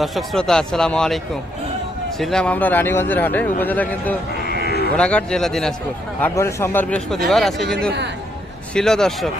দর্শক শ্রোতা, আসসালামু আলাইকুম। ছিলাম আমরা রানীগঞ্জের হাটে, উপজেলা কিন্তু ঘোড়াঘাট জেলা দিনাজপুর। হাট বসে সোমবার, বৃহস্পতিবার, আজকে কিন্তু ছিল দর্শক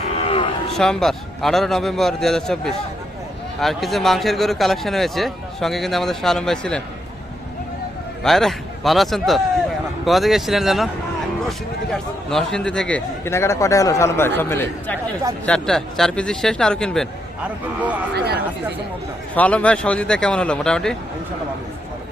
সোমবার, আঠারো নভেম্বর দু হাজার চব্বিশ। আর কিছু মাংসের গরু কালেকশন হয়েছে সঙ্গে কিন্তু আমাদের শালম ভাই ছিলেন। ভাইরা, ভালো আছেন তো? কোথা থেকে এসেছিলেন জানো নরসিংদী থেকে। কেনাকাটা কটা হলো শালম ভাই, সব মিলে? চারটা। চার পিসি শেষ না আরও কিনবেন? আরও কিনবো আস্তে আস্তে আস্তে মগ্ন। শালম ভাই সহযোগিতা কেমন হলো মোটামুটি? ইনশাআল্লাহ ভালো।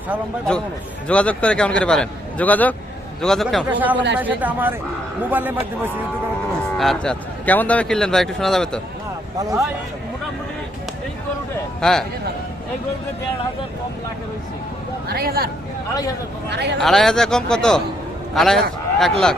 শালম ভাই যোগ- যোগাযোগ করে কেমন করে পারেন? যোগাযোগ? যোগাযোগ কেমন। আচ্ছা আচ্ছা। কেমন দামে কিনলেন ভাই? একটু শোনা যাবে তো। না, ভালো হয়েছে। মোটামুটি এই গরুটা হ্যাঁ। আড়াই হাজার। কম কত? আড়াই হাজার এক লাখ।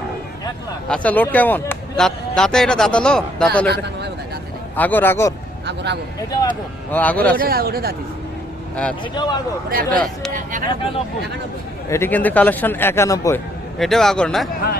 আচ্ছা লোড কেমন? দাঁত- দাঁতে এটা দাঁতালো? দাঁতালো এটা আগর আগর। আগর আগর। এটাও আগর। ও আগর আছে। ওটা ওটা দাঁতিস আচ্ছা। এটাও আগর। এটা- একানব্বই। একানব্বই। এটি কিন্তু কালেকশন একানব্বই। এটাও আগর না? হ্যাঁ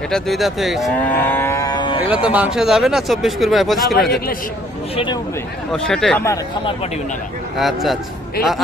এটা দুই দাঁত হয়ে গেছে এগুলো তো মাংস যাবে না? চব্বিশ করবে পঁচিশ না করবে ভাই, এগুলো শে- শেডে উঠবে। ও সেটে? আচ্ছা আচ্ছা।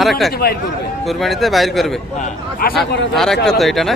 আর একটা কুরবানিতে বাইর করবে। হ্যাঁ আর- একটা তো এটা না?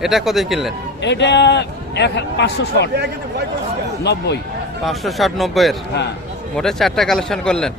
এটা কত কিনলেন? এটা পাঁচশো শট নব্বই। পাঁচশো ষাট নব্বইয়ের? হ্যাঁ। মোটে চারটা কালেকশন করলেন।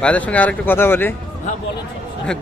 ভাইদের সঙ্গে আরেকটু কথা বলি। হ্যাঁ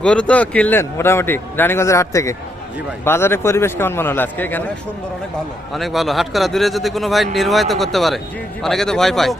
গরু তো কিনলেন মোটামুটি রানীগঞ্জের হাট থেকে। জি ভাই। বাজারে পরিবেশ কেমন মনে হলো আজকে এখানে? সুন্দর, অনেক ভালো। অনেক ভালো। হাট করা দূরে যদি কোনো ভাই নির্বাহিত করতে পারে। অনেকে তো ভয় পায়।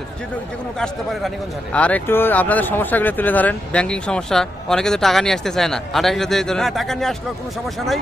আসতে পারে রানীগঞ্জ আর একটু আপনাদের সমস্যাগুলো তুলে ধরেন ব্যাংকিং সমস্যা অনেকে তো টাকা নিয়ে আসতে চায় না। হাট আসলে ধরেন না, টাকা নিয়ে আসলেও কোনো সমস্যা নাই।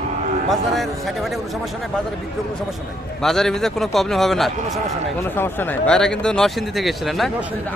বাজারের সাইডে কোনো সমস্যা নাই বাজারে বিক্রি কোনো সমস্যা নাই। বাজারের ভিতরে কোনো প্রবলেম হবে না। কোনো সমস্যা নাই। কোনো সমস্যা নাই। ভাইরা কিন্তু নরসিংদী থেকে এসেছিলেন না?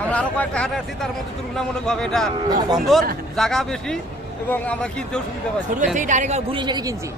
আমরা আরও কয়েকটা হাট আছি তার মধ্যে তুলনামূলকভাবে এটা সুন্দর জায়গা বেশি। এবং আমরা কিনতেও সুবিধা পাচ্ছি। ছোটবেলা থেকে ডাইরেক্ট ঘুরে এসে কিনছি।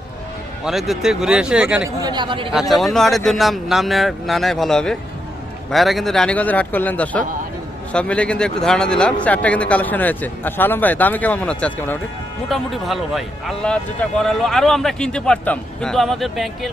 অনেক দূর থেকে ঘুরে এসে এখানে আচ্ছা অন্য হাটের দূর নাম নাম না নেয় ভালো হবে। ভাইরা কিন্তু রানীগঞ্জের হাট করলেন দর্শক। সব মিলে কিন্তু একটু ধারণা দিলাম চারটা কিন্তু কালেকশন হয়েছে। আর সালম ভাই দামে কেমন মনে হচ্ছে আজকে মোটামুটি? মোটামুটি ভালো ভাই। আল্লাহ যেটা করালো আরও আমরা কিনতে পারতাম। কিন্তু হ্যাঁ। আমাদের ব্যাংকের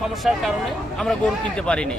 সমস্যার কারণে আমরা গরু কিনতে পারিনি।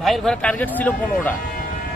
ভাইয়ের ঘরে টার্গেট ছিল পনেরোটা।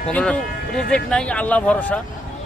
পনেরোটা? কিন্তু রিজেক্ট নাই আল্লাহ ভরসা।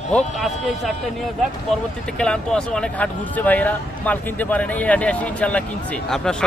হোক আজকে এই চারটে নিয়ে যাক পরবর্তীতে ক্লান্ত আছে অনেক হাট ঘুরছে ভাইয়েরা মাল কিনতে পারে না এই হাটে আসি ইনশাল্লাহ কিনছে।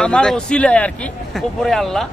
আমার ওসিলায় আর কি উপরে আল্লাহ।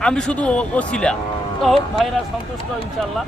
আমি শুধু ও- ওসিলা। তো হোক ভাইয়েরা সন্তুষ্ট ইনশাল্লাহ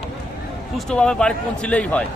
সুষ্ঠুভাবে বাড়িতে পৌঁছিলেই হয়।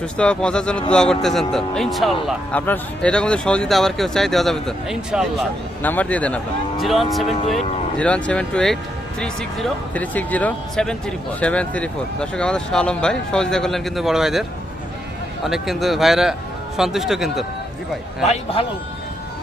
সুস্থভাবে পৌঁছার জন্য দোয়া করতেছেন তো? ইনশাল্লাহ আপনার এরকম যদি সহযোগিতা আবার কেউ চাই দেওয়া যাবে তো? ইনশাল্লাহ নাম্বার দিয়ে দেন আপনার। Zero one seven two eight. Zero one seven two eight. Three six zero three six zero seven three four. Seven three four. দর্শক আমাদের শালম ভাই সহযোগিতা করলেন কিন্তু বড় ভাইদের। অনেক কিন্তু ভাইরা সন্তুষ্ট কিন্তু। ভাই। ভাই ভালো।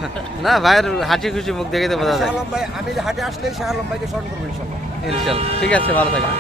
না ভাইয়ের হাসি খুশি মুখ দেখে তো বোঝা যায়। ভাই আমি হাটে আসলে শাহ আলম ভাইকে স্মরণ করব ইনশাল্লাহ। ইনশাল্লাহ। ঠিক আছে ভালো থাকবেন।